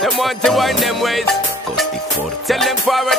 Them want to wind them ways. Tell them forward